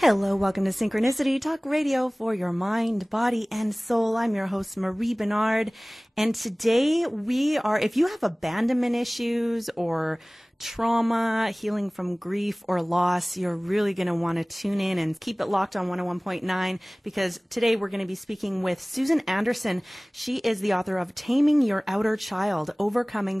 Hello, welcome to Synchronicity Talk Radio for your mind, body, and soul. I'm your host, Marie Benard. And today we are, if you have abandonment issues or trauma, healing from grief or loss, you're really going to want to tune in and keep it locked on 101.9 because today we're going to be speaking with Susan Anderson. She is the author of Taming Your Outer Child, Overcoming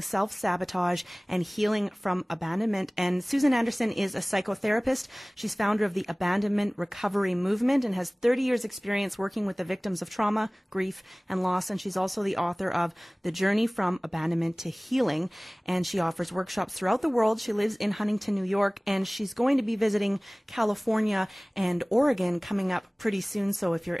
Self-Sabotage and Healing from Abandonment. And Susan Anderson is a psychotherapist. She's founder of the Abandonment Recovery Movement and has 30 years experience working with the victims of trauma, grief, and loss. And she's also the author of The Journey from Abandonment to Healing. And she offers workshops throughout the world. She lives in Huntington, New York, and she's going to be visiting California and Oregon coming up pretty soon. So if you're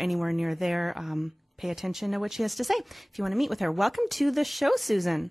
anywhere near there, um, pay attention to what she has to say if you want to meet with her. Welcome to the show, Susan.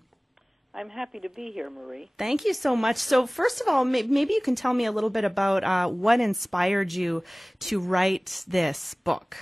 I'm happy to be here, Marie. Thank you so much. So, first of all, maybe you can tell me a little bit about uh, what inspired you to write this book.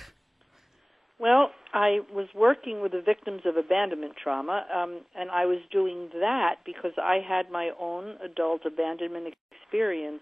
Well, I was working with the victims of abandonment trauma, um, and I was doing that because I had my own adult abandonment experience.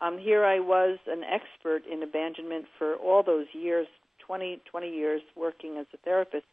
Um, here I was an expert in abandonment for all those years 20, 20 years working as a therapist,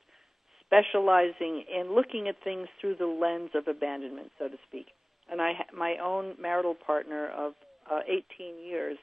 specializing in looking at things through the lens of abandonment, so to speak. And I, my own marital partner of uh, 18 years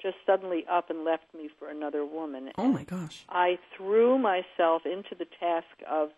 just suddenly up and left me for another woman. Oh my gosh. I threw myself into the task of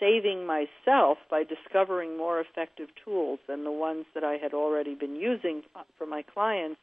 saving myself by discovering more effective tools than the ones that I had already been using for my clients.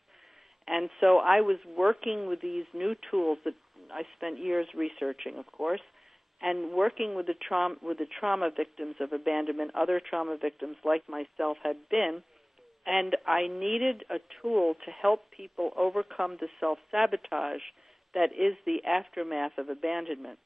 And so I was working with these new tools that I spent years researching, of course, and working with the trauma with the trauma victims of abandonment, other trauma victims like myself had been and I needed a tool to help people overcome the self sabotage that is the aftermath of abandonment.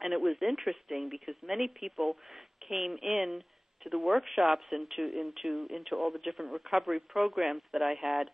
And it was interesting because many people came in to the workshops and to, into into all the different recovery programs that I had,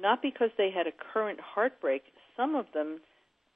not because they had a current heartbreak. Some of them,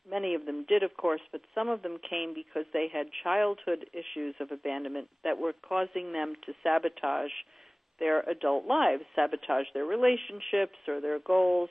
many of them did, of course, but some of them came because they had childhood issues of abandonment that were causing them to sabotage their adult lives, sabotage their relationships or their goals.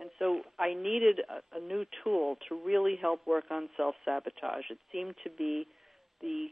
And so I needed a, a new tool to really help work on self sabotage. It seemed to be the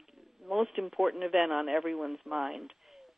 most important event on everyone's mind.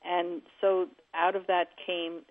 And so out of that came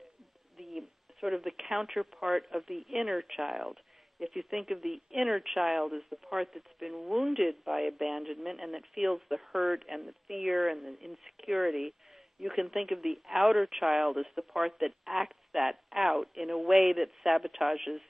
the sort of the counterpart of the inner child. If you think of the inner child as the part that's been wounded by abandonment and that feels the hurt and the fear and the insecurity, you can think of the outer child as the part that acts that out in a way that sabotages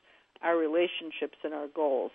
our relationships and our goals.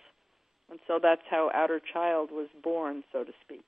And so that's how outer child was born, so to speak.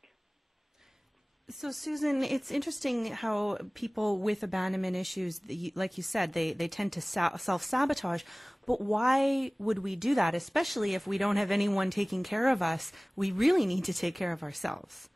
So, Susan, it's interesting how people with abandonment issues, like you said, they, they tend to self sabotage. But why would we do that, especially if we don't have anyone taking care of us? We really need to take care of ourselves.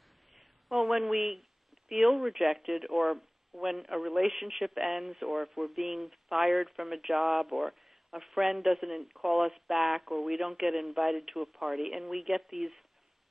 Well, when we feel rejected or when a relationship ends or if we're being fired from a job or a friend doesn't call us back or we don't get invited to a party. And we get these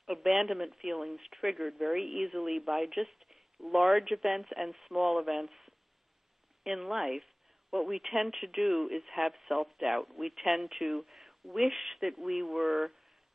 abandonment feelings triggered very easily by just large events and small events in life. What we tend to do is have self doubt we tend to wish that we were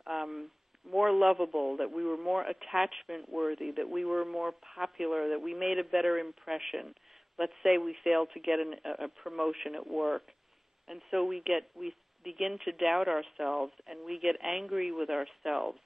um, more lovable, that we were more attachment worthy, that we were more popular, that we made a better impression. Let's say we failed to get an, a promotion at work. And so we get we begin to doubt ourselves and we get angry with ourselves.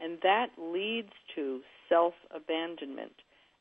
And that leads to self-abandonment.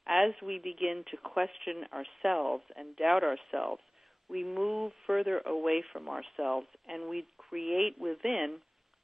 As we begin to question ourselves and doubt ourselves, we move further away from ourselves and we create within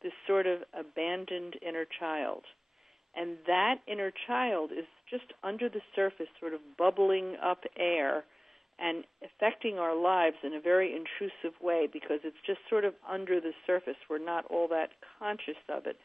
this sort of abandoned inner child. And that inner child is just under the surface, sort of bubbling up air and affecting our lives in a very intrusive way because it's just sort of under the surface. We're not all that conscious of it.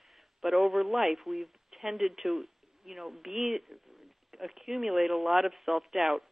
But over life, we've tended to, you know, be accumulate a lot of self-doubt.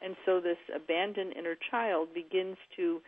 And so this abandoned inner child begins to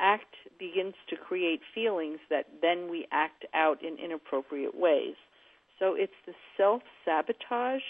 act begins to create feelings that then we act out in inappropriate ways. So it's the self sabotage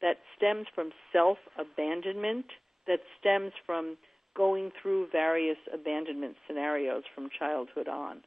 that stems from self abandonment, that stems from going through various abandonment scenarios from childhood on.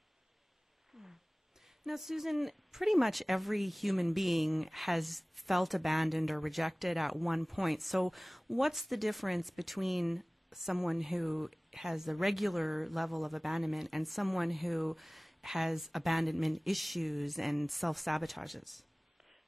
Now, Susan, pretty much every human being has felt abandoned or rejected at one point. So, what's the difference between someone who has a regular level of abandonment and someone who has abandonment issues and self sabotages?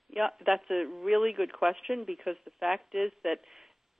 Yeah, that's a really good question because the fact is that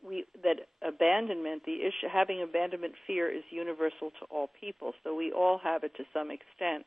we that abandonment, the issue having abandonment fear is universal to all people. So we all have it to some extent.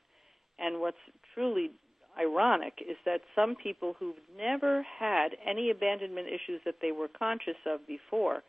And what's truly ironic is that some people who've never had any abandonment issues that they were conscious of before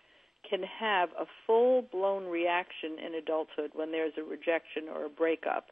can have a full blown reaction in adulthood when there's a rejection or a breakup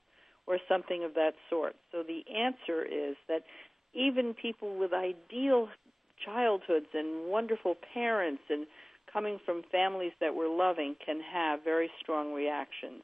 or something of that sort. So the answer is that even people with ideal childhoods and wonderful parents and coming from families that were loving can have very strong reactions.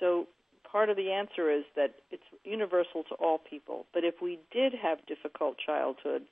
So part of the answer is that it's universal to all people. But if we did have difficult childhood,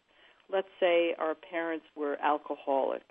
let's say our parents were alcoholic,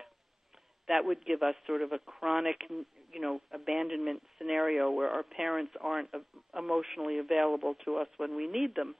that would give us sort of a chronic, you know, abandonment scenario where our parents aren't emotionally available to us when we need them.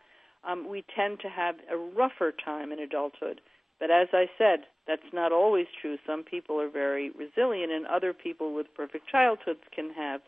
Um, we tend to have a rougher time in adulthood. But as I said, that's not always true. Some people are very resilient, and other people with perfect childhoods can have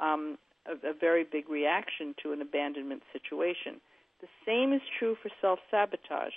um, a, a very big reaction to an abandonment situation. The same is true for self sabotage.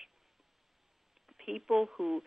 People who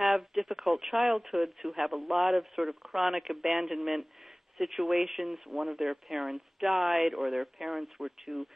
have difficult childhoods, who have a lot of sort of chronic abandonment situations, one of their parents died, or their parents were too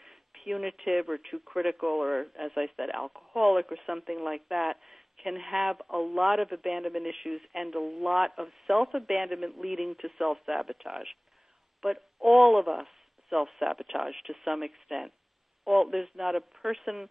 punitive or too critical, or as I said, alcoholic or something like that, can have a lot of abandonment issues and a lot of self abandonment leading to self sabotage. But all of us self sabotage to some extent. All there's not a person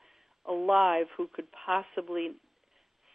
alive who could possibly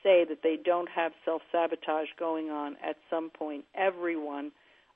say that they don't have self sabotage going on at some point. Everyone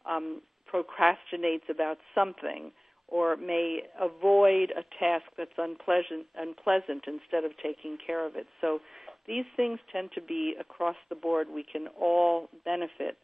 um, procrastinates about something or may avoid a task that's unpleasant unpleasant instead of taking care of it. So these things tend to be across the board. We can all benefit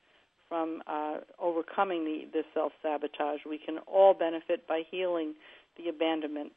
from uh, overcoming the, the self sabotage. We can all benefit by healing the abandonment.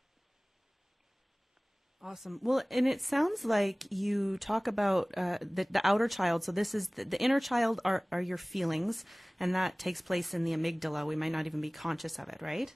Awesome. Well, and it sounds like you talk about uh, the, the, outer child. So this is the, the, inner child are, are your feelings, and that takes place in the amygdala. We might not even be conscious of it, right?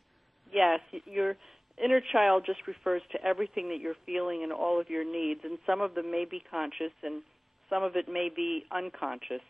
Yes. Your inner child just refers to everything that you're feeling and all of your needs, and some of them may be conscious, and some of it may be unconscious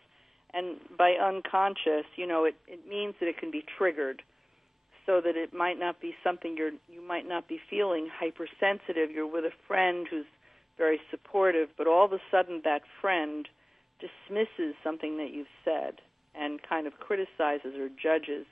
and by unconscious, you know, it, it means that it can be triggered so that it might not be something you're you might not be feeling hypersensitive. You're with a friend who's very supportive, but all of a sudden that friend dismisses something that you've said and kind of criticizes or judges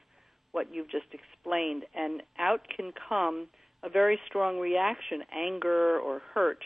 what you've just explained, and out can come a very strong reaction, anger or hurt,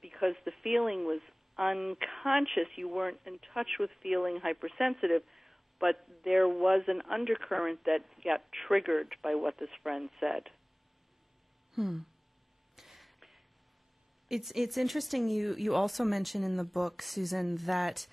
because the feeling was unconscious, you weren't in touch with feeling hypersensitive, but there was an undercurrent that got triggered by what this friend said. Hmm. It's it's interesting. You you also mention in the book, Susan, that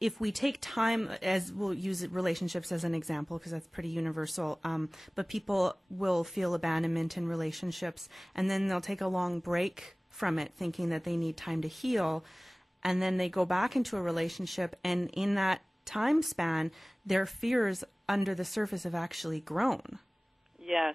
if we take time, as we'll use relationships as an example because that's pretty universal, um, but people will feel abandonment in relationships, and then they'll take a long break from it thinking that they need time to heal and then they go back into a relationship and in that time span their fears under the surface have actually grown yes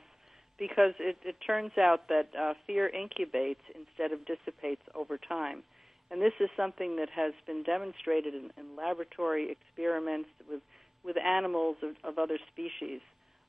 because it, it turns out that uh, fear incubates instead of dissipates over time and this is something that has been demonstrated in, in laboratory experiments with with animals of, of other species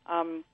um,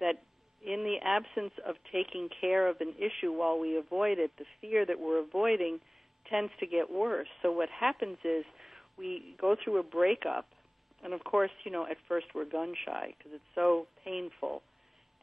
that in the absence of taking care of an issue while we avoid it, the fear that we're avoiding tends to get worse. So what happens is we go through a breakup, and of course, you know, at first we're gun shy because it's so painful,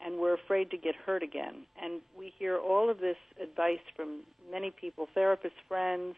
and we're afraid to get hurt again. And we hear all of this advice from many people, therapists, friends,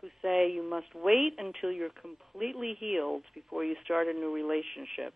who say you must wait until you're completely healed before you start a new relationship.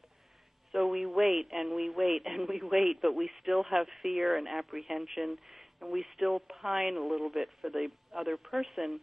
So we wait and we wait and we wait, but we still have fear and apprehension, and we still pine a little bit for the other person.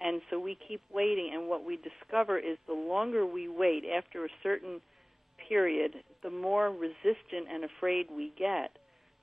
And so we keep waiting, and what we discover is the longer we wait, after a certain period, the more resistant and afraid we get.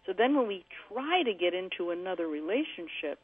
So then when we try to get into another relationship,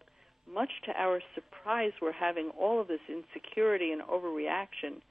much to our surprise, we're having all of this insecurity and overreaction,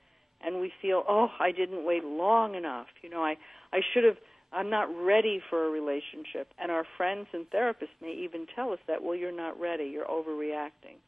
and we feel, oh, I didn't wait long enough. You know, I, I should have, I'm not ready for a relationship. And our friends and therapists may even tell us that, well, you're not ready, you're overreacting.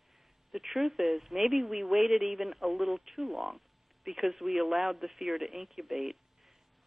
The truth is, maybe we waited even a little too long because we allowed the fear to incubate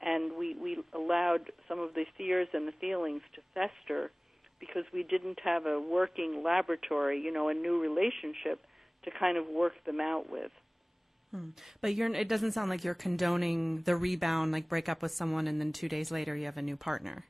and we, we allowed some of the fears and the feelings to fester because we didn't have a working laboratory, you know, a new relationship to kind of work them out with. Hmm. But you're, it doesn't sound like you're condoning the rebound, like break up with someone and then two days later you have a new partner.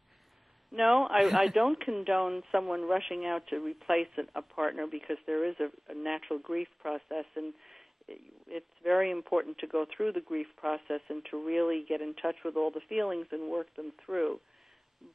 No, I, I don't condone someone rushing out to replace a, partner because there is a, a natural grief process, and it's very important to go through the grief process and to really get in touch with all the feelings and work them through.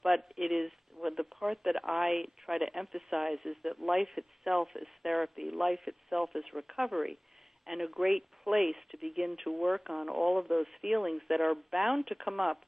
But it is well, the part that I try to emphasize is that life itself is therapy, life itself is recovery, and a great place to begin to work on all of those feelings that are bound to come up.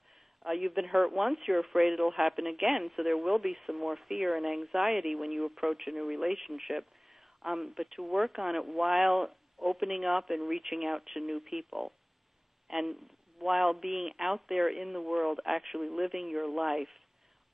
Uh, you've been hurt once, you're afraid it'll happen again, so there will be some more fear and anxiety when you approach a new relationship. Um, but to work on it while opening up and reaching out to new people, and while being out there in the world, actually living your life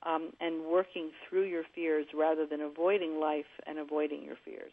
um, and working through your fears rather than avoiding life and avoiding your fears.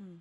Hmm.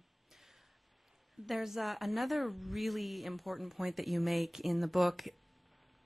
There's uh, another really important point that you make in the book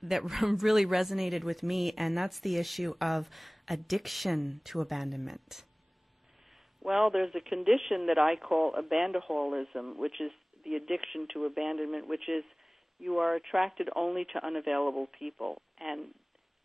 that really resonated with me, and that's the issue of addiction to abandonment. Well, there's a condition that I call abandoholism, which is the addiction to abandonment, which is you are attracted only to unavailable people. And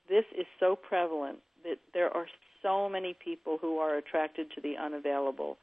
this is so prevalent that there are so many people who are attracted to the unavailable.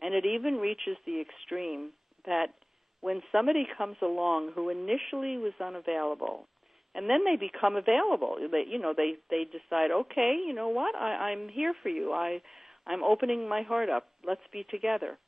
And it even reaches the extreme that when somebody comes along who initially was unavailable, and then they become available, they, you know, they they decide, okay, you know what, I, I'm here for you. I I'm opening my heart up. Let's be together.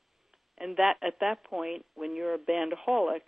And that at that point, when you're a bandaholic,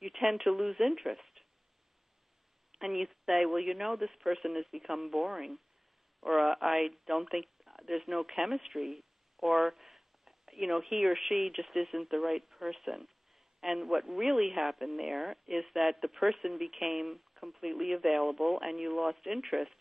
you tend to lose interest and you say, well, you know, this person has become boring, or uh, I don't think there's no chemistry, or you know, he or she just isn't the right person. And what really happened there is that the person became completely available and you lost interest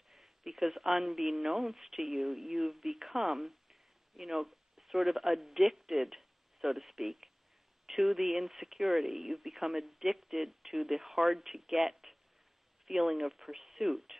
because unbeknownst to you, you've become, you know, sort of addicted, so to speak, to the insecurity. You've become addicted to the hard to get feeling of pursuit.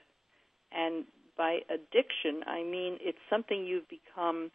And by addiction, I mean it's something you've become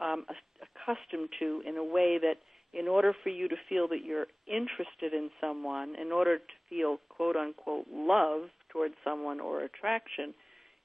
um, accustomed to in a way that in order for you to feel that you're interested in someone, in order to feel quote unquote love towards someone or attraction,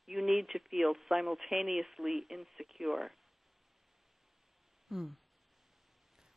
you need to feel simultaneously insecure. Hmm.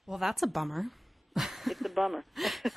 Well, that's a bummer. it's a bummer.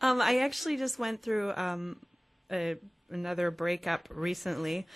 um, I actually just went through um, a, another breakup recently.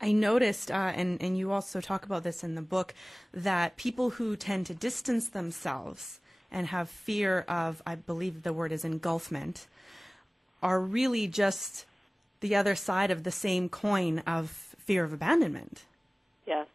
I noticed, uh, and, and you also talk about this in the book, that people who tend to distance themselves and have fear of, I believe the word is engulfment, are really just the other side of the same coin of fear of abandonment. Yes.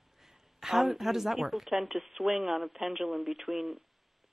How, um, how does that people work? People tend to swing on a pendulum between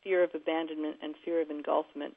fear of abandonment and fear of engulfment.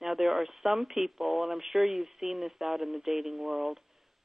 Now, there are some people, and I'm sure you've seen this out in the dating world,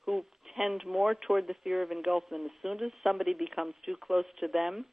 who tend more toward the fear of engulfment. As soon as somebody becomes too close to them,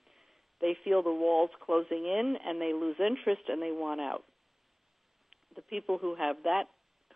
they feel the walls closing in and they lose interest and they want out. The people who have that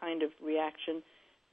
kind of reaction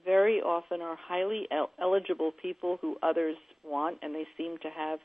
very often are highly el- eligible people who others want and they seem to have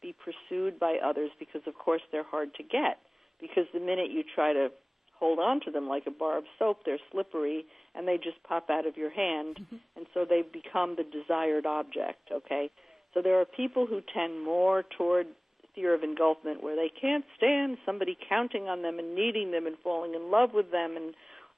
be pursued by others because of course they're hard to get because the minute you try to hold on to them like a bar of soap. They're slippery and they just pop out of your hand, mm-hmm. and so they become the desired object. Okay, so there are people who tend more toward fear of engulfment, where they can't stand somebody counting on them and needing them and falling in love with them, and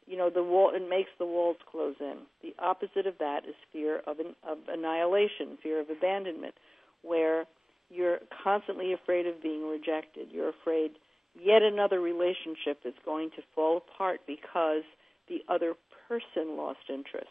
you know the wall it makes the walls close in. The opposite of that is fear of an, of annihilation, fear of abandonment, where you're constantly afraid of being rejected. You're afraid yet another relationship is going to fall apart because the other person lost interest.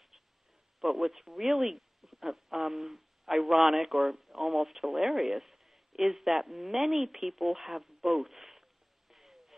But what's really uh, um, ironic or almost hilarious is that many people have both.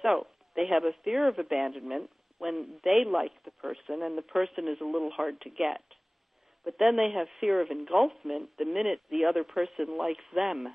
So they have a fear of abandonment when they like the person and the person is a little hard to get. But then they have fear of engulfment the minute the other person likes them.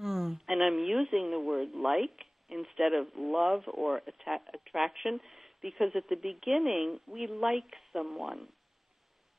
Mm. And I'm using the word like instead of love or atta- attraction because at the beginning we like someone.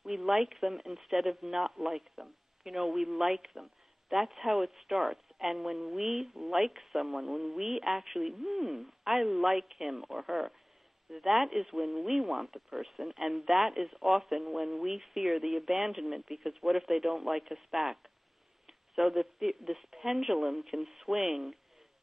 We like them instead of not like them. You know, we like them. That's how it starts. And when we like someone, when we actually, hmm, I like him or her, that is when we want the person, and that is often when we fear the abandonment because what if they don't like us back? So the, this pendulum can swing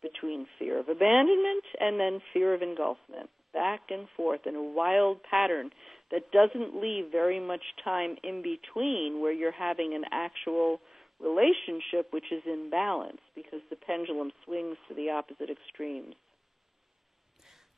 between fear of abandonment and then fear of engulfment, back and forth in a wild pattern that doesn't leave very much time in between where you're having an actual relationship which is in balance because the pendulum swings to the opposite extremes.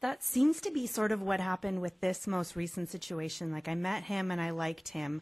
That seems to be sort of what happened with this most recent situation. Like I met him and I liked him,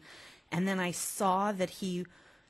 and then I saw that he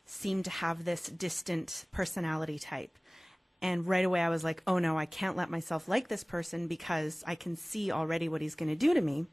seemed to have this distant personality type. And right away I was like, oh no, I can't let myself like this person because I can see already what he's going to do to me.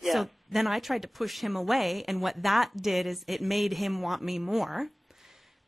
Yeah. So then I tried to push him away, and what that did is it made him want me more.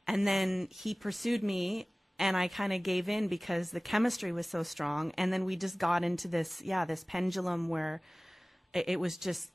And then he pursued me, and I kind of gave in because the chemistry was so strong. And then we just got into this, yeah, this pendulum where it, it was just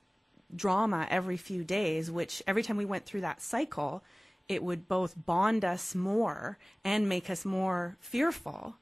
drama every few days, which every time we went through that cycle, it would both bond us more and make us more fearful.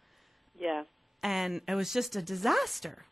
Yeah. And it was just a disaster.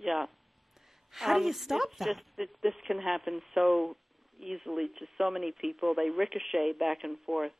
Yeah. How um, do you stop it's that? Just, it, this can happen so easily to so many people. They ricochet back and forth.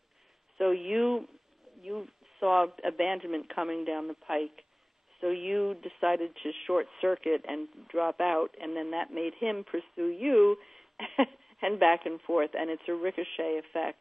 So you you saw abandonment coming down the pike. So you decided to short circuit and drop out, and then that made him pursue you, and back and forth, and it's a ricochet effect.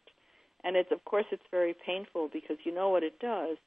And it's of course it's very painful because you know what it does.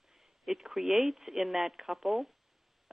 It creates in that couple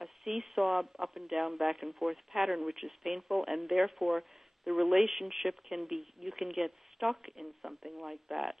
a seesaw up and down, back and forth pattern, which is painful, and therefore the relationship can be you can get stuck in something like that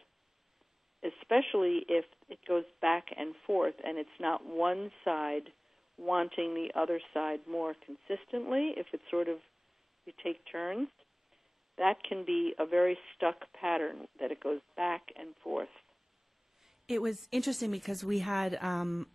especially if it goes back and forth and it's not one side wanting the other side more consistently, if it's sort of you take turns, that can be a very stuck pattern that it goes back and forth. It was interesting because we had um,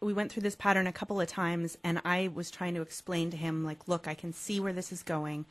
we went through this pattern a couple of times, and I was trying to explain to him like, look, I can see where this is going,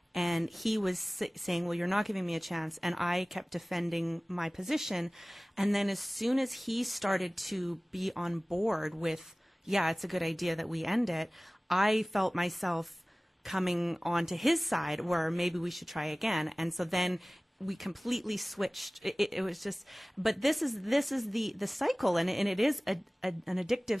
and he was saying, "Well, you're not giving me a chance," and I kept defending my position. And then as soon as he started to be on board with, "Yeah, it's a good idea that we end it," I felt myself coming onto his side where maybe we should try again. And so then we completely switched. It, it was just, but this is this is the the cycle, and and it is a, a, an addictive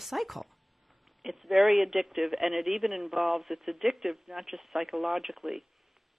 cycle. It's very addictive, and it even involves. It's addictive not just psychologically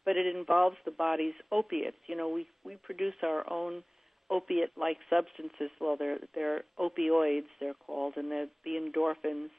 but it involves the body's opiates. You know, we we produce our own opiate-like substances. Well, they're they're opioids, they're called, and they're the endorphins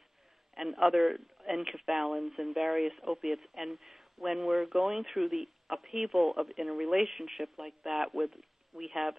and other enkephalins and various opiates. And when we're going through the upheaval of in a relationship like that, with we have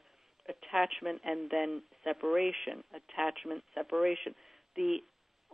attachment and then separation, attachment, separation. The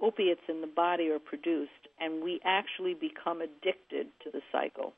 opiates in the body are produced, and we actually become addicted to the cycle.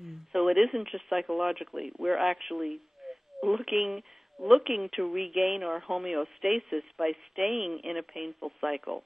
Mm. So it isn't just psychologically. We're actually looking looking to regain our homeostasis by staying in a painful cycle.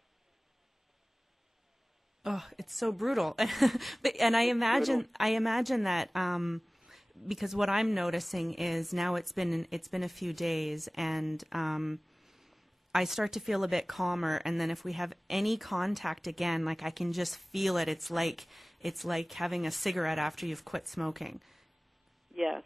Oh, it's so brutal. and I imagine I imagine that um, because what I'm noticing is now it's been it's been a few days and um, I start to feel a bit calmer and then if we have any contact again like I can just feel it it's like it's like having a cigarette after you've quit smoking. Yes.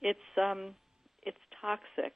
It's um it's toxic.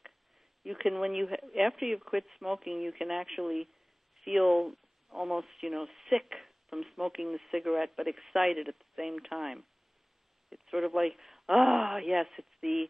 You can when you after you've quit smoking, you can actually feel almost, you know, sick from smoking the cigarette but excited at the same time. It's sort of like, ah, oh, yes, it's the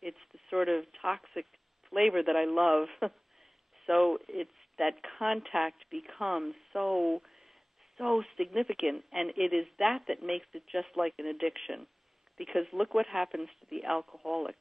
it's the sort of toxic flavor that I love. so it's that contact becomes so so significant, and it is that that makes it just like an addiction. Because look what happens to the alcoholic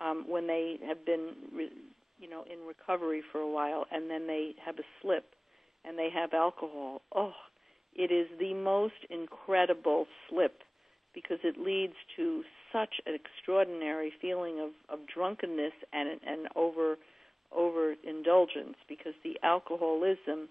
um, when they have been re- you know, in recovery for a while and then they have a slip and they have alcohol. Oh, it is the most incredible slip because it leads to such an extraordinary feeling of, of drunkenness and and over overindulgence because the alcoholism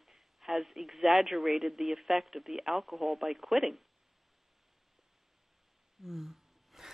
has exaggerated the effect of the alcohol by quitting. Mm.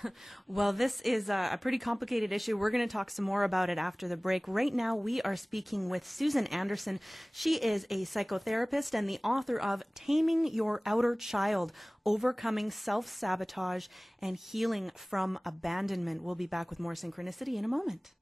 well, this is a, pretty complicated issue. We're going to talk some more about it after the break. Right now, we are speaking with Susan Anderson. She is a psychotherapist and the author of Taming Your Outer Child Overcoming Self Sabotage and Healing from Abandonment. We'll be back with more synchronicity in a moment.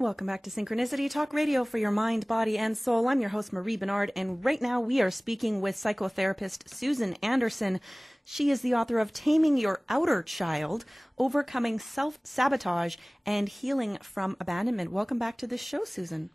Welcome back to Synchronicity Talk Radio for your mind, body, and soul. I'm your host, Marie Benard, and right now we are speaking with psychotherapist Susan Anderson. She is the author of Taming Your Outer Child, Overcoming Self Sabotage, and Healing from Abandonment. Welcome back to the show, Susan.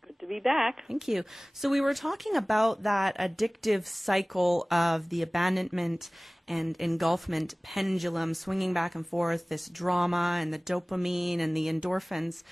Good to be back. Thank you. So, we were talking about that addictive cycle of the abandonment and engulfment pendulum swinging back and forth, this drama and the dopamine and the endorphins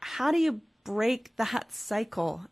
how do you break that cycle?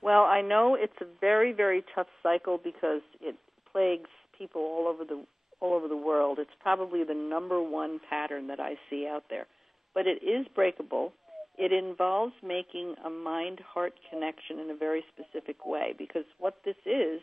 Well, I know it's a very, very tough cycle because it plagues people all over the all over the world. It's probably the number one pattern that I see out there. But it is breakable. It involves making a mind heart connection in a very specific way because what this is,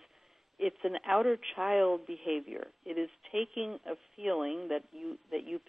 it's an outer child behavior. It is taking a feeling that you that you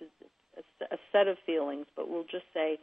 a set of feelings, but we'll just say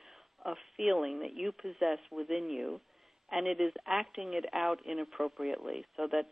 a feeling that you possess within you, and it is acting it out inappropriately, so that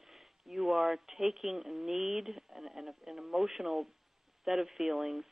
you are taking a need and, and an emotional set of feelings,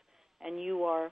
and you are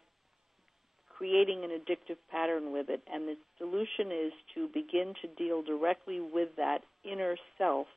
creating an addictive pattern with it. And the solution is to begin to deal directly with that inner self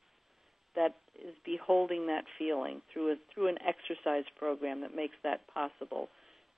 that is beholding that feeling through a, through an exercise program that makes that possible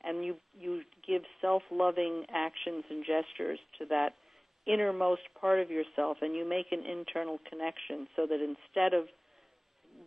and you you give self-loving actions and gestures to that innermost part of yourself and you make an internal connection so that instead of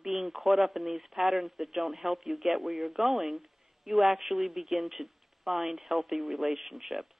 being caught up in these patterns that don't help you get where you're going, you actually begin to find healthy relationships.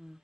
Mm.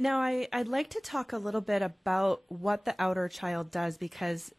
Now, I, I'd like to talk a little bit about what the outer child does because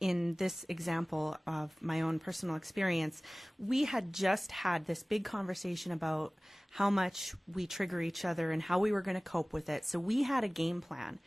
in this example of my own personal experience, we had just had this big conversation about how much we trigger each other and how we were going to cope with it. So we had a game plan,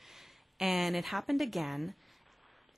and it happened again.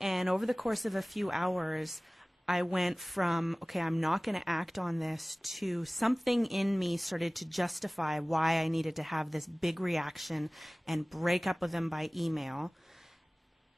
And over the course of a few hours, I went from, okay, I'm not going to act on this to something in me started to justify why I needed to have this big reaction and break up with them by email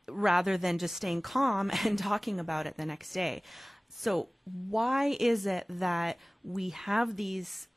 rather than just staying calm and talking about it the next day. So, why is it that we have these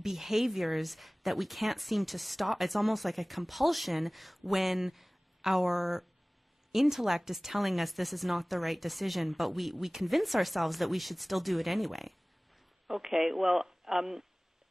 behaviors that we can't seem to stop? It's almost like a compulsion when our intellect is telling us this is not the right decision, but we, we convince ourselves that we should still do it anyway. Okay, well, um,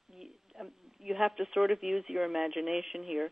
you, um, you have to sort of use your imagination here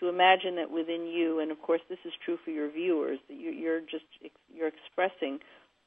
to imagine that within you, and of course this is true for your viewers, that you're just you're expressing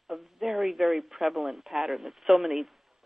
a very very prevalent pattern that so many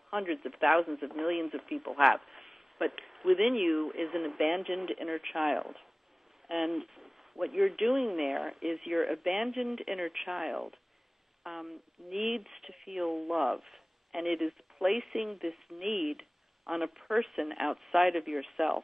hundreds of thousands of millions of people have. But within you is an abandoned inner child, and what you're doing there is your abandoned inner child um, needs to feel love, and it is placing this need on a person outside of yourself.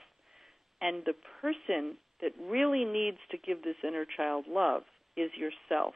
And the person that really needs to give this inner child love is yourself.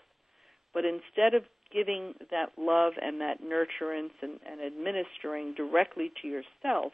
But instead of giving that love and that nurturance and, and administering directly to yourself,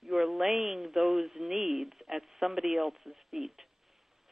you're laying those needs at somebody else's feet.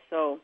So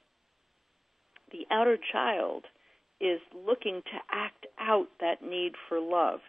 the outer child is looking to act out that need for love.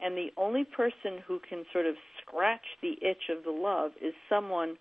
And the only person who can sort of scratch the itch of the love is someone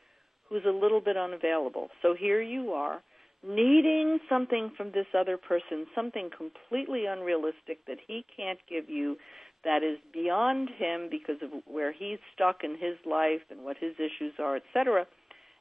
who's a little bit unavailable. So here you are, needing something from this other person, something completely unrealistic that he can't give you, that is beyond him because of where he's stuck in his life and what his issues are, etc.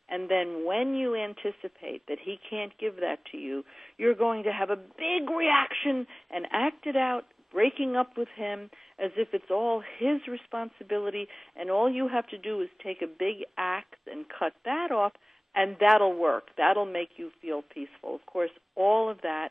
And then when you anticipate that he can't give that to you, you're going to have a big reaction and act it out breaking up with him as if it's all his responsibility and all you have to do is take a big axe and cut that off and that'll work. That'll make you feel peaceful. Of course, all of that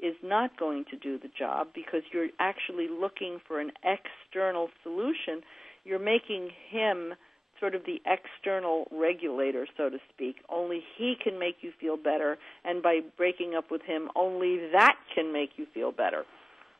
is not going to do the job because you're actually looking for an external solution. You're making him sort of the external regulator, so to speak. Only he can make you feel better, and by breaking up with him, only that can make you feel better.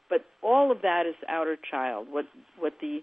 But all of that is outer child. What what the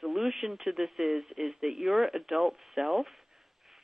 solution to this is is that your adult self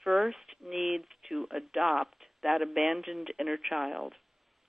first needs to adopt that abandoned inner child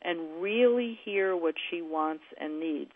and really hear what she wants and needs.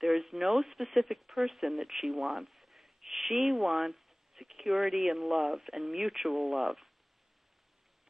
There is no specific person that she wants. She wants security and love and mutual love.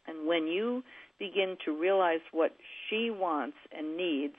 And when you begin to realize what she wants and needs,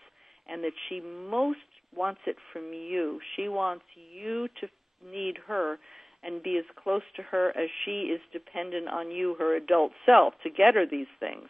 and that she most wants it from you, she wants you to need her and be as close to her as she is dependent on you, her adult self, to get her these things.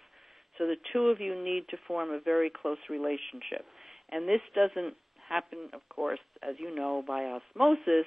So the two of you need to form a very close relationship. And this doesn't happen, of course, as you know, by osmosis.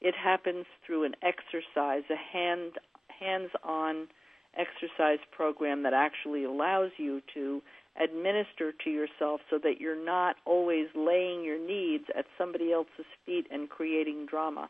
It happens through an exercise, a hand hands-on exercise program that actually allows you to administer to yourself so that you're not always laying your needs at somebody else's feet and creating drama.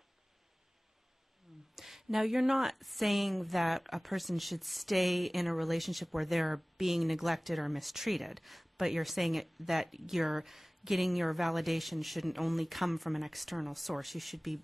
Now, you're not saying that a person should stay in a relationship where they're being neglected or mistreated, but you're saying it, that you're getting your validation shouldn't only come from an external source. You should be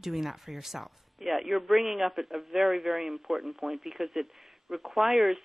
doing that for yourself. Yeah, you're bringing up a, very, very important point because it requires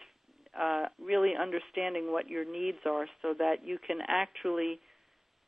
uh, really understanding what your needs are so that you can actually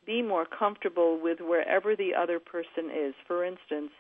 be more comfortable with wherever the other person is. For instance,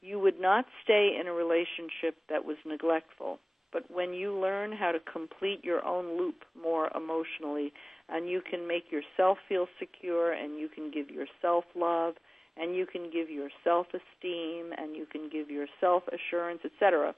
you would not stay in a relationship that was neglectful. But when you learn how to complete your own loop more emotionally, and you can make yourself feel secure, and you can give yourself love, and you can give yourself esteem, and you can give yourself assurance, etc.,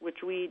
which we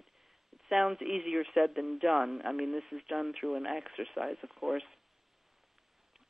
it sounds easier said than done. I mean, this is done through an exercise, of course.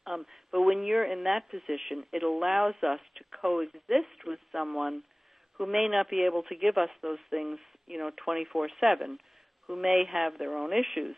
Um, but when you're in that position, it allows us to coexist with someone who may not be able to give us those things, you know, 24/7, who may have their own issues.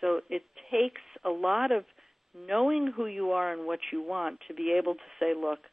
So it takes a lot of knowing who you are and what you want to be able to say, look,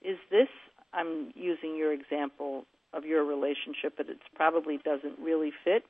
is this I'm using your example of your relationship, but it probably doesn't really fit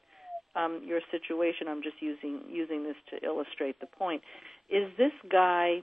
um, your situation. I'm just using using this to illustrate the point. Is this guy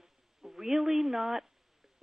really not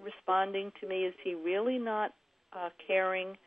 responding to me? Is he really not uh, caring?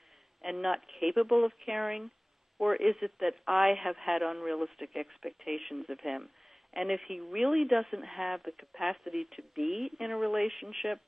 and not capable of caring? Or is it that I have had unrealistic expectations of him? And if he really doesn't have the capacity to be in a relationship,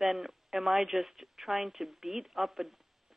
then am I just trying to beat up a,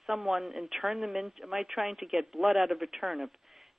someone and turn them into? Am I trying to get blood out of a turnip?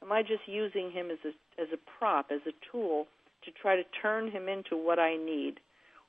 Am I just using him as a as a prop, as a tool to try to turn him into what I need,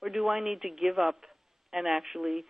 or do I need to give up and actually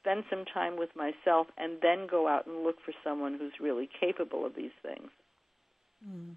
spend some time with myself, and then go out and look for someone who's really capable of these things. Mm.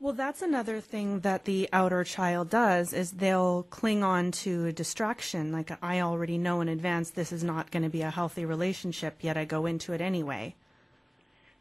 Well, that's another thing that the outer child does is they'll cling on to a distraction. Like I already know in advance this is not going to be a healthy relationship, yet I go into it anyway.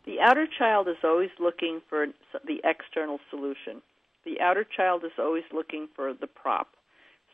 The outer child is always looking for the external solution. The outer child is always looking for the prop.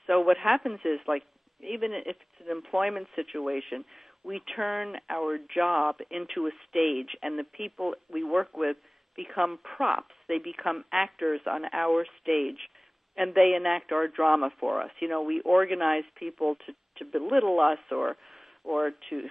So what happens is like even if it's an employment situation, we turn our job into a stage, and the people we work with become props. They become actors on our stage, and they enact our drama for us. You know, we organize people to, to belittle us or, or to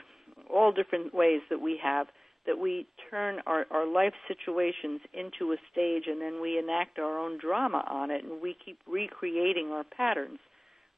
all different ways that we have that we turn our, our life situations into a stage and then we enact our own drama on it and we keep recreating our patterns.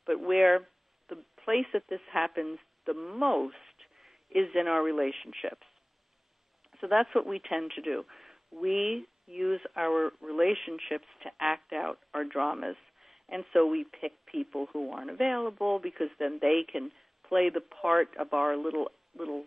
But where the place that this happens the most is in our relationships. So that's what we tend to do. We use our relationships to act out our dramas. And so we pick people who aren't available because then they can play the part of our little little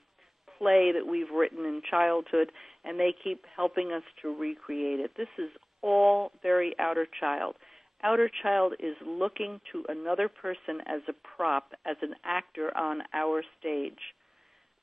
play that we've written in childhood and they keep helping us to recreate it. This is all very outer child outer child is looking to another person as a prop, as an actor on our stage.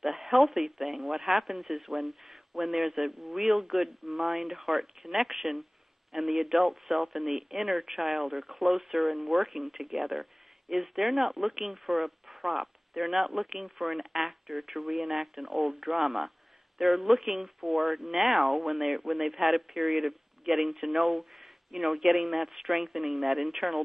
The healthy thing, what happens is when when there's a real good mind heart connection and the adult self and the inner child are closer and working together is they're not looking for a prop. They're not looking for an actor to reenact an old drama. They're looking for now when they when they've had a period of getting to know, you know, getting that strengthening that internal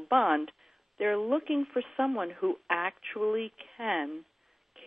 bond, they're looking for someone who actually can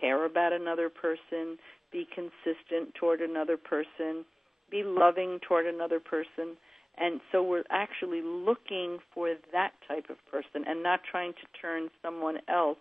care about another person, be consistent toward another person, be loving toward another person. And so we're actually looking for that type of person and not trying to turn someone else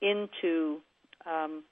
into um,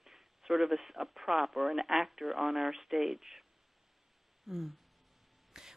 sort of a, a, prop or an actor on our stage. Mm.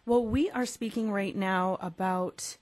Well, we are speaking right now about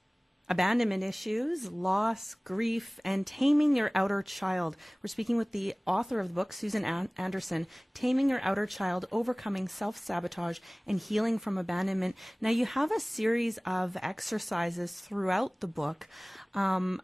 abandonment issues, loss, grief, and taming your outer child. We're speaking with the author of the book, Susan Anderson, Taming Your Outer Child, Overcoming Self Sabotage and Healing from Abandonment. Now, you have a series of exercises throughout the book. Um,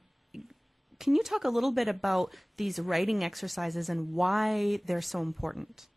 can you talk a little bit about these writing exercises and why they're so important?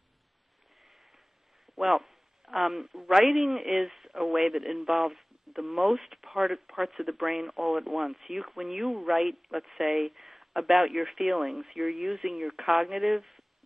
Well, um, writing is a way that involves the most part of, parts of the brain all at once. You, when you write, let's say, about your feelings, you're using your cognitive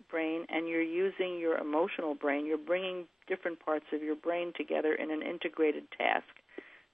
brain and you're using your emotional brain. You're bringing different parts of your brain together in an integrated task.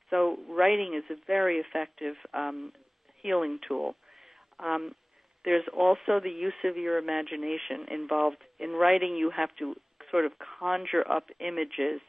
So, writing is a very effective um, healing tool. Um, there's also the use of your imagination involved. In writing, you have to sort of conjure up images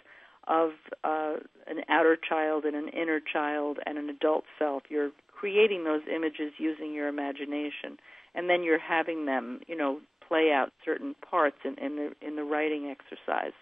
of uh, an outer child and an inner child and an adult self. You're creating those images using your imagination, and then you're having them, you know, play out certain parts in, in the in the writing exercise.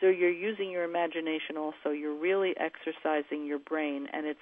So you're using your imagination also. You're really exercising your brain, and it's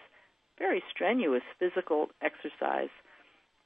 very strenuous physical exercise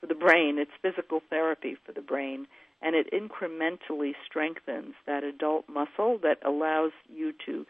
for the brain. It's physical therapy for the brain, and it incrementally strengthens that adult muscle that allows you to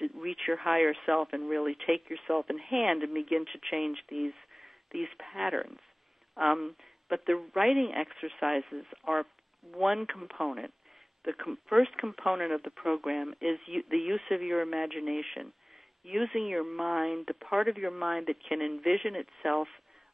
to reach your higher self and really take yourself in hand and begin to change these these patterns. Um, but the writing exercises are one component. The com- first component of the program is you, the use of your imagination, using your mind, the part of your mind that can envision itself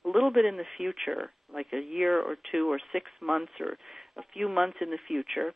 a little bit in the future, like a year or two or six months or a few months in the future,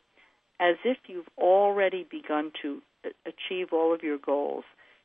as if you've already begun to achieve all of your goals.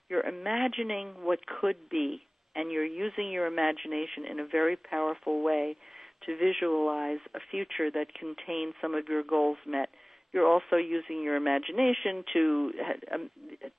You're imagining what could be, and you're using your imagination in a very powerful way to visualize a future that contains some of your goals met. You're also using your imagination to um,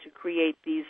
to create these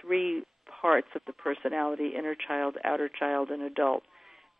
three parts of the personality: inner child, outer child, and adult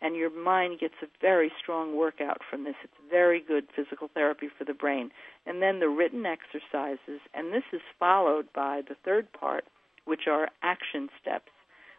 and your mind gets a very strong workout from this. It's very good physical therapy for the brain. And then the written exercises, and this is followed by the third part, which are action steps,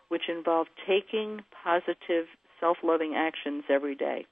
which involve taking positive, self loving actions every day.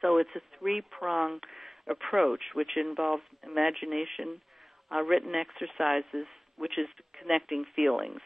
So it's a three prong approach, which involves imagination, uh, written exercises, which is connecting feelings,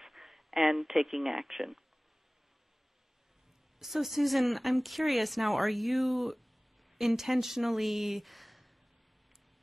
and taking action. So, Susan, I'm curious now, are you intentionally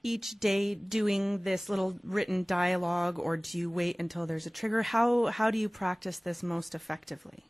each day doing this little written dialogue or do you wait until there's a trigger? How how do you practice this most effectively?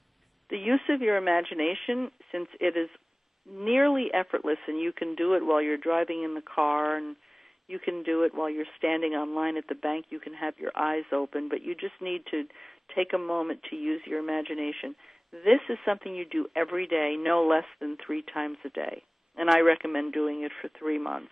The use of your imagination since it is nearly effortless and you can do it while you're driving in the car and you can do it while you're standing online at the bank. You can have your eyes open, but you just need to take a moment to use your imagination. This is something you do every day, no less than three times a day. And I recommend doing it for three months.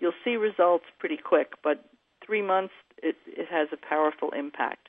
You'll see results pretty quick, but three months, it, it has a powerful impact.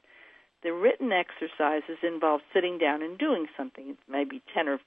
The written exercises involve sitting down and doing something, maybe 10 or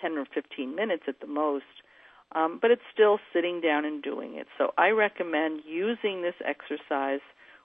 10 or 15 minutes at the most, um, but it's still sitting down and doing it. So I recommend using this exercise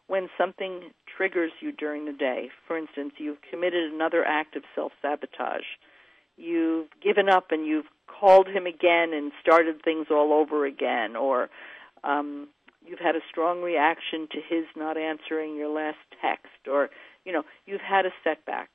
when something triggers you during the day. For instance, you've committed another act of self sabotage. You've given up and you've called him again and started things all over again, or um, you've had a strong reaction to his not answering your last text, or you know you've had a setback,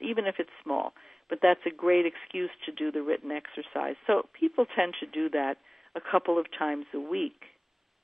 even if it's small. But that's a great excuse to do the written exercise. So people tend to do that a couple of times a week,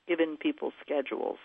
given people's schedules.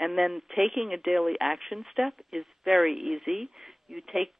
And then taking a daily action step is very easy. you take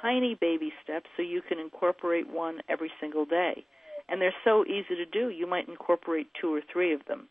tiny baby steps so you can incorporate one every single day. And they're so easy to do. You might incorporate two or three of them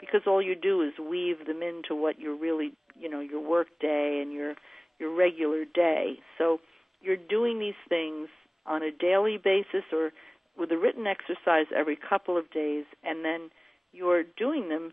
because all you do is weave them into what you're really, you know, your work day and your your regular day. So you're doing these things on a daily basis or with a written exercise every couple of days and then you're doing them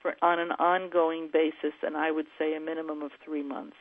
for on an ongoing basis and I would say a minimum of 3 months.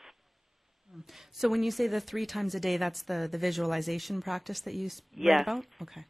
So when you say the 3 times a day that's the the visualization practice that you yes. about? Okay.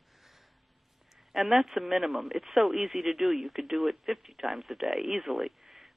And that's a minimum. It's so easy to do. You could do it 50 times a day easily.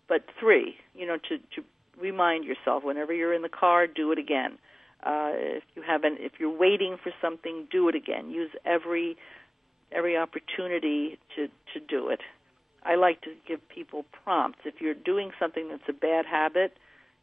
But 3, you know, to to remind yourself whenever you're in the car, do it again. Uh, if you haven't, if you're waiting for something, do it again. Use every every opportunity to to do it. I like to give people prompts. If you're doing something that's a bad habit,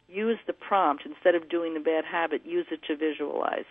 use the prompt instead of doing the bad habit. Use it to visualize.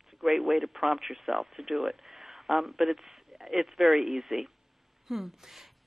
It's a great way to prompt yourself to do it. Um, but it's it's very easy. Hmm.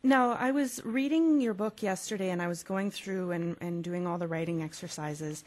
Now, I was reading your book yesterday and I was going through and, and doing all the writing exercises,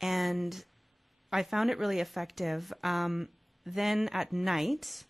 and I found it really effective. Um, then at night,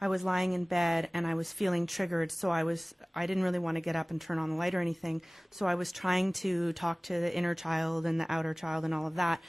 I was lying in bed and I was feeling triggered, so I was I didn't really want to get up and turn on the light or anything. So I was trying to talk to the inner child and the outer child and all of that.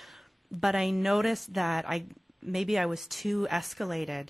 But I noticed that I maybe I was too escalated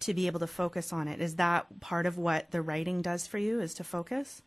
to be able to focus on it. Is that part of what the writing does for you? Is to focus?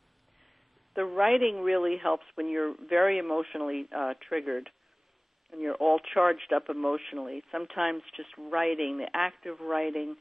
The writing really helps when you're very emotionally uh, triggered and you're all charged up emotionally. Sometimes just writing, the act of writing,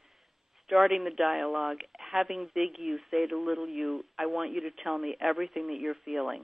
starting the dialogue, having big you say to little you, I want you to tell me everything that you're feeling.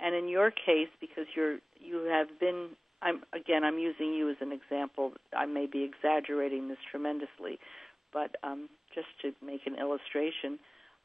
And in your case, because you're you have been I'm again I'm using you as an example. I may be exaggerating this tremendously, but um, just to make an illustration,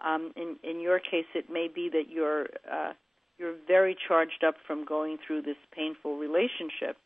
um, in in your case, it may be that you're uh, you're very charged up from going through this painful relationship,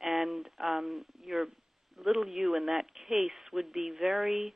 and um, your little you in that case would be very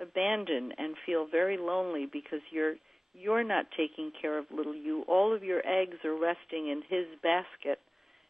abandoned and feel very lonely because you're you're not taking care of little you. All of your eggs are resting in his basket,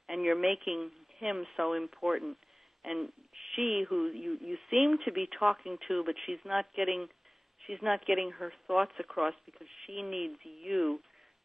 and you're making him so important and she who you you seem to be talking to but she's not getting she's not getting her thoughts across because she needs you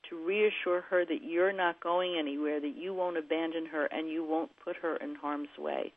to reassure her that you're not going anywhere that you won't abandon her and you won't put her in harm's way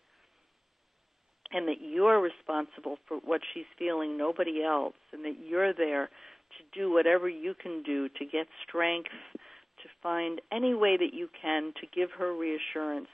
and that you're responsible for what she's feeling nobody else and that you're there to do whatever you can do to get strength to find any way that you can to give her reassurance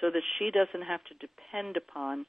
so that she doesn't have to depend upon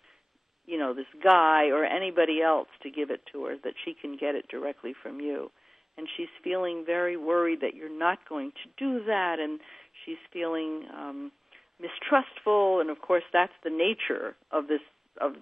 you know this guy or anybody else to give it to her that she can get it directly from you. And she's feeling very worried that you're not going to do that and she's feeling um mistrustful and of course that's the nature of this of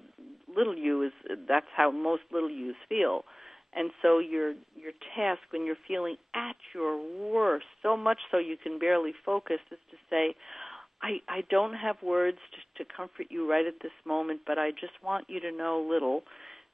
little you is that's how most little yous feel and so your your task when you're feeling at your worst so much so you can barely focus is to say I, I don't have words to, to comfort you right at this moment, but I just want you to know, little,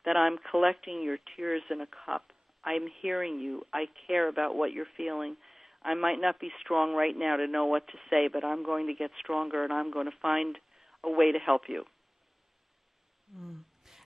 that I'm collecting your tears in a cup. I'm hearing you. I care about what you're feeling. I might not be strong right now to know what to say, but I'm going to get stronger and I'm going to find a way to help you.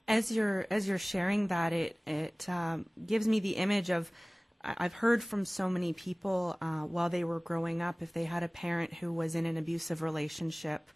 As you're as you're sharing that, it it um, gives me the image of I've heard from so many people uh, while they were growing up, if they had a parent who was in an abusive relationship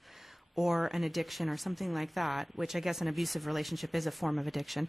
or an addiction or something like that, which I guess an abusive relationship is a form of addiction,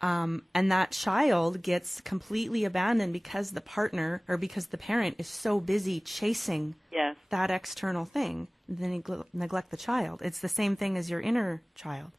um, and that child gets completely abandoned because the partner or because the parent is so busy chasing yes. that external thing, they neglect the child. It's the same thing as your inner child.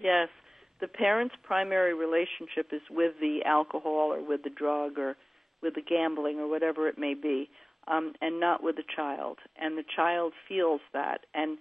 Yes. The parent's primary relationship is with the alcohol or with the drug or with the gambling or whatever it may be, um, and not with the child. And the child feels that, and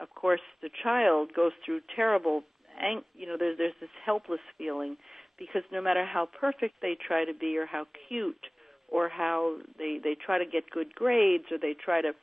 of course, the child goes through terrible, ang- you know, there's there's this helpless feeling because no matter how perfect they try to be, or how cute, or how they they try to get good grades, or they try to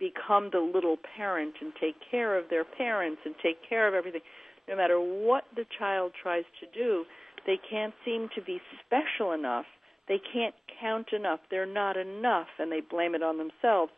become the little parent and take care of their parents and take care of everything. No matter what the child tries to do, they can't seem to be special enough they can't count enough. They're not enough, and they blame it on themselves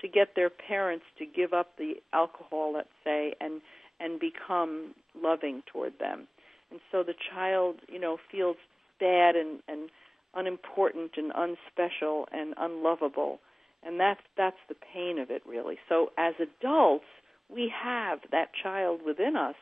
to get their parents to give up the alcohol, let's say, and and become loving toward them. And so the child, you know, feels bad and, and unimportant and unspecial and unlovable. And that's that's the pain of it really. So as adults, we have that child within us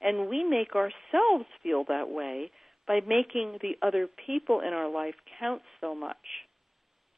and we make ourselves feel that way by making the other people in our life count so much.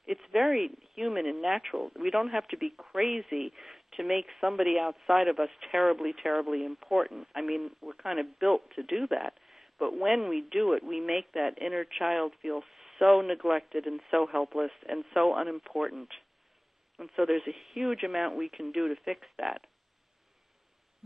It's very human and natural. We don't have to be crazy to make somebody outside of us terribly, terribly important. I mean, we're kind of built to do that. But when we do it, we make that inner child feel so neglected and so helpless and so unimportant. And so there's a huge amount we can do to fix that.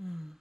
Mm.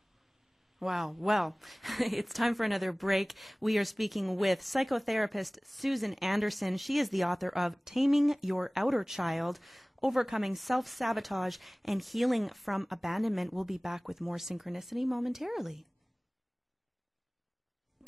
Wow. Well, it's time for another break. We are speaking with psychotherapist Susan Anderson. She is the author of Taming Your Outer Child Overcoming Self Sabotage and Healing from Abandonment. We'll be back with more synchronicity momentarily.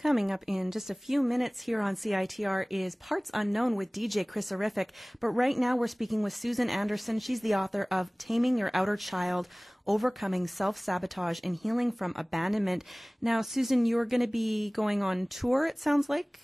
Coming up in just a few minutes here on CITR is Parts Unknown with DJ Chris Horrific. But right now we're speaking with Susan Anderson. She's the author of Taming Your Outer Child, Overcoming Self Sabotage and Healing from Abandonment. Now, Susan, you're going to be going on tour, it sounds like?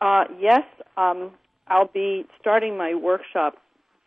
Uh, yes. Um, I'll be starting my workshop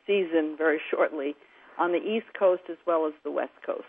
season very shortly on the East Coast as well as the West Coast.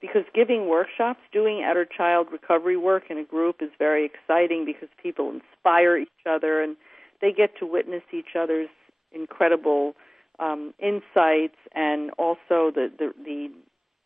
Because giving workshops, doing outer child recovery work in a group is very exciting because people inspire each other and they get to witness each other's incredible um, insights and also the, the, the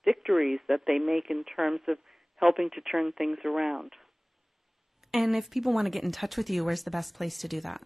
victories that they make in terms of helping to turn things around. And if people want to get in touch with you, where's the best place to do that?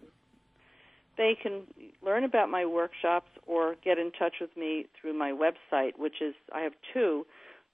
They can learn about my workshops or get in touch with me through my website, which is I have two,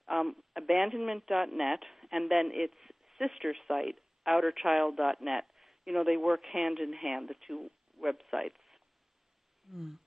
um, abandonment.net, and then its sister site, outerchild.net. You know, they work hand in hand, the two websites. Mm.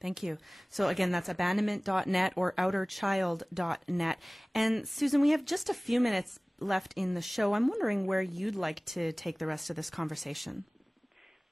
Thank you. So again, that's abandonment.net or outerchild.net. And Susan, we have just a few minutes left in the show. I'm wondering where you'd like to take the rest of this conversation.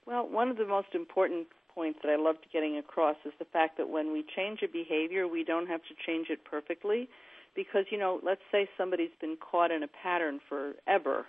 Well, one of the most important points that I loved getting across is the fact that when we change a behavior, we don't have to change it perfectly. Because, you know, let's say somebody's been caught in a pattern forever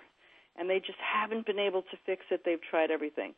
and they just haven't been able to fix it. They've tried everything.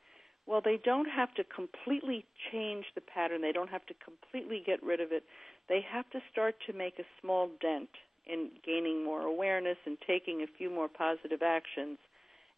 Well, they don't have to completely change the pattern. They don't have to completely get rid of it. They have to start to make a small dent in gaining more awareness and taking a few more positive actions.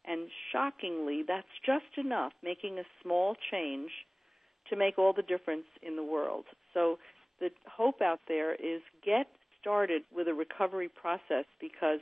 And shockingly, that's just enough, making a small change to make all the difference in the world. So the hope out there is get started with a recovery process because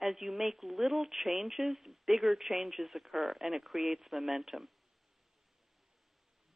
as you make little changes, bigger changes occur and it creates momentum.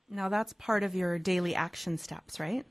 Now that's part of your daily action steps, right?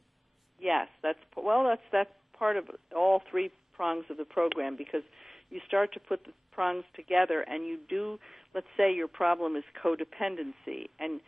Yes, that's well. That's that's part of all three prongs of the program because you start to put the prongs together, and you do. Let's say your problem is codependency, and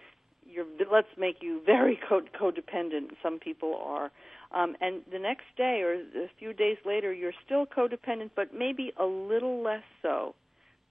you're. Let's make you very code, codependent. Some people are, um, and the next day or a few days later, you're still codependent, but maybe a little less so,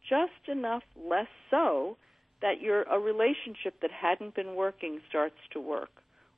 just enough less so that your a relationship that hadn't been working starts to work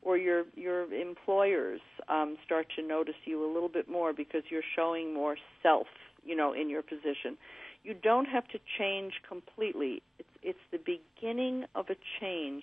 or your your employers um, start to notice you a little bit more because you're showing more self, you know, in your position. You don't have to change completely. It's it's the beginning of a change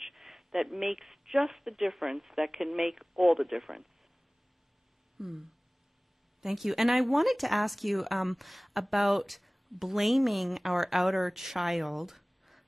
that makes just the difference that can make all the difference. Hmm. Thank you. And I wanted to ask you um, about blaming our outer child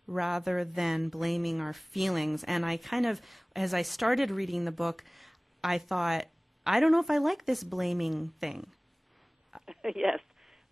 rather than blaming our feelings. And I kind of, as I started reading the book, I thought, I don't know if I like this blaming thing. yes.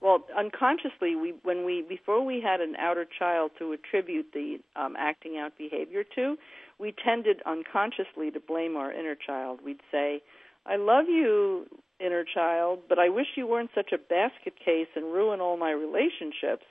Well, unconsciously, we when we before we had an outer child to attribute the um, acting out behavior to, we tended unconsciously to blame our inner child. We'd say, "I love you, inner child, but I wish you weren't such a basket case and ruin all my relationships."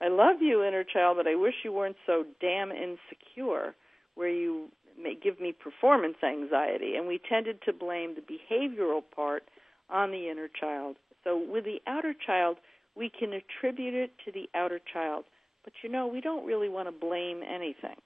I love you, inner child, but I wish you weren't so damn insecure where you may give me performance anxiety. And we tended to blame the behavioral part on the inner child. So with the outer child, we can attribute it to the outer child. But you know, we don't really want to blame anything.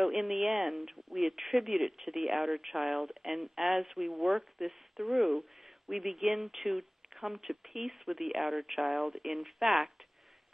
So in the end, we attribute it to the outer child. And as we work this through, we begin to come to peace with the outer child, in fact,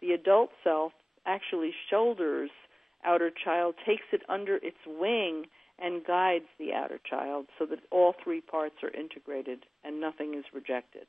the adult self actually shoulders outer child, takes it under its wing, and guides the outer child so that all three parts are integrated and nothing is rejected.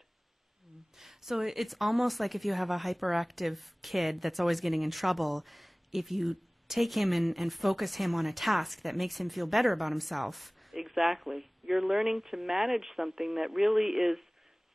So it's almost like if you have a hyperactive kid that's always getting in trouble, if you take him and, and focus him on a task that makes him feel better about himself. Exactly. You're learning to manage something that really is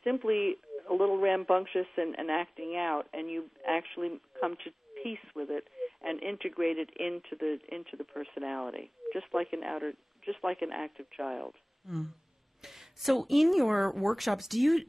simply a little rambunctious and, and acting out, and you actually come to peace with it and integrate it into the into the personality, just like an outer, just like an active child. Mm. So, in your workshops, do you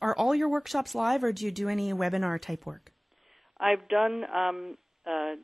are all your workshops live, or do you do any webinar type work? I've done um, uh,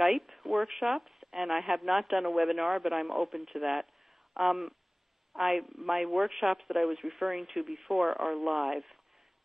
Skype workshops, and I have not done a webinar, but I'm open to that. Um, I my workshops that I was referring to before are live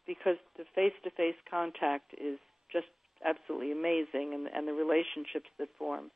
because the face-to-face contact is just absolutely amazing, and, and the relationships that form.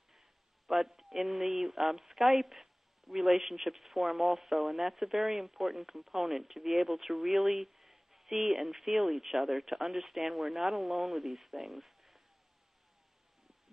But in the um, Skype relationships form also, and that's a very important component to be able to really see and feel each other, to understand we're not alone with these things.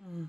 Mm.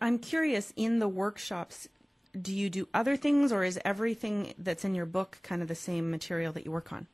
I'm curious, in the workshops, do you do other things, or is everything that's in your book kind of the same material that you work on?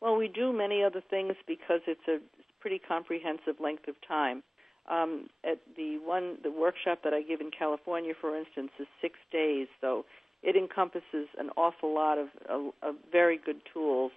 Well, we do many other things because it's a pretty comprehensive length of time. Um, at the one, the workshop that I give in California, for instance, is six days, so it encompasses an awful lot of, of, of very good tools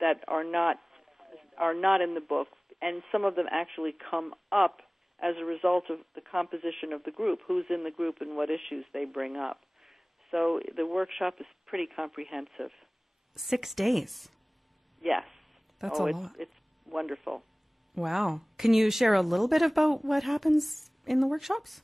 that are not are not in the book, and some of them actually come up as a result of the composition of the group, who's in the group and what issues they bring up. So the workshop is pretty comprehensive. Six days. Yes. That's oh, a it's, lot. It's wonderful. Wow. Can you share a little bit about what happens in the workshops?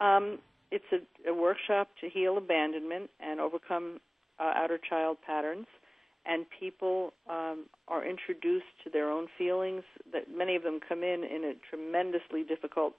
Um, it's a, a, workshop to heal abandonment and overcome uh, outer child patterns. And people um, are introduced to their own feelings. That many of them come in in a tremendously difficult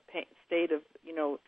state of, you know,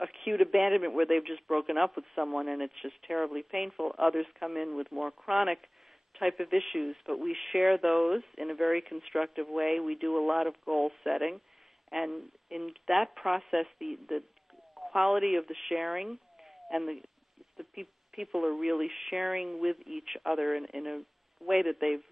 acute abandonment where they've just broken up with someone and it's just terribly painful. Others come in with more chronic type of issues, but we share those in a very constructive way. We do a lot of goal setting, and in that process, the the quality of the sharing and the the pe- people are really sharing with each other in, in a way that they've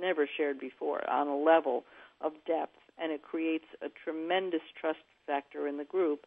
never shared before on a level of depth, and it creates a tremendous trust factor in the group,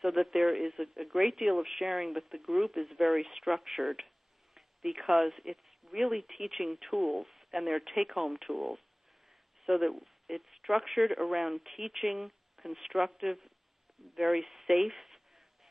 so that there is a, a great deal of sharing, but the group is very structured because it's really teaching tools and their take home tools so that it's structured around teaching constructive, very safe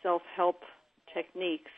self help techniques,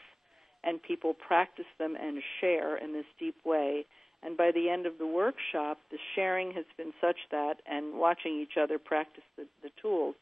and people practice them and share in this deep way. And by the end of the workshop, the sharing has been such that, and watching each other practice the, the tools,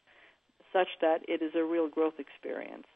such that it is a real growth experience.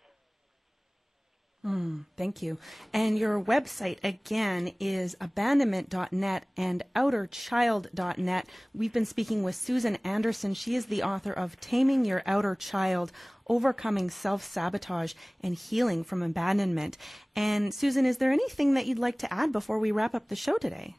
Mm, thank you. And your website again is abandonment.net and outerchild.net. We've been speaking with Susan Anderson. She is the author of Taming Your Outer Child Overcoming Self Sabotage and Healing from Abandonment. And Susan, is there anything that you'd like to add before we wrap up the show today?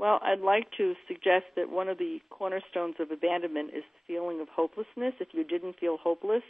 Well, I'd like to suggest that one of the cornerstones of abandonment is the feeling of hopelessness. If you didn't feel hopeless,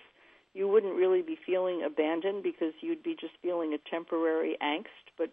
you wouldn't really be feeling abandoned because you'd be just feeling a temporary angst, but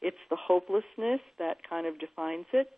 it's the hopelessness that kind of defines it.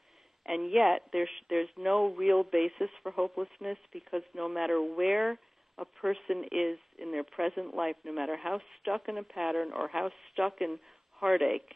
And yet, there's there's no real basis for hopelessness because no matter where a person is in their present life, no matter how stuck in a pattern or how stuck in heartache,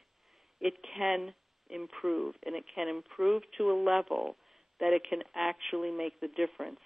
it can improve, and it can improve to a level that it can actually make the difference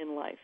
in life.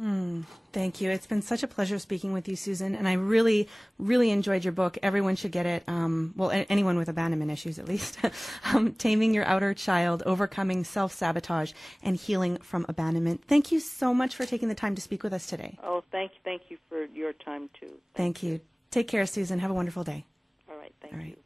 Mm, thank you. It's been such a pleasure speaking with you, Susan, and I really, really enjoyed your book. Everyone should get it. Um, well, anyone with abandonment issues, at least. um, Taming Your Outer Child, Overcoming Self Sabotage, and Healing from Abandonment. Thank you so much for taking the time to speak with us today. Oh, thank you. Thank you for your time, too. Thank, thank you. you. Take care, Susan. Have a wonderful day. All right. Thank All right. you.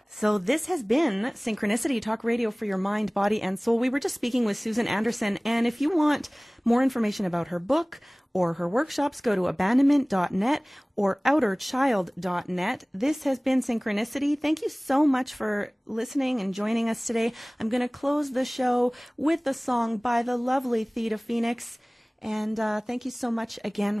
So this has been Synchronicity Talk Radio for your mind, body, and soul. We were just speaking with Susan Anderson, and if you want more information about her book or her workshops, go to abandonment.net or outerchild.net. This has been Synchronicity. Thank you so much for listening and joining us today. I'm going to close the show with the song by the lovely Theta Phoenix. And uh, thank you so much again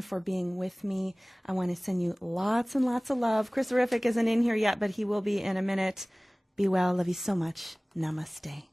for being with me. I want to send you lots and lots of love. Chris Horrific isn't in here yet, but he will be in a minute. Be well. Love you so much. Namaste.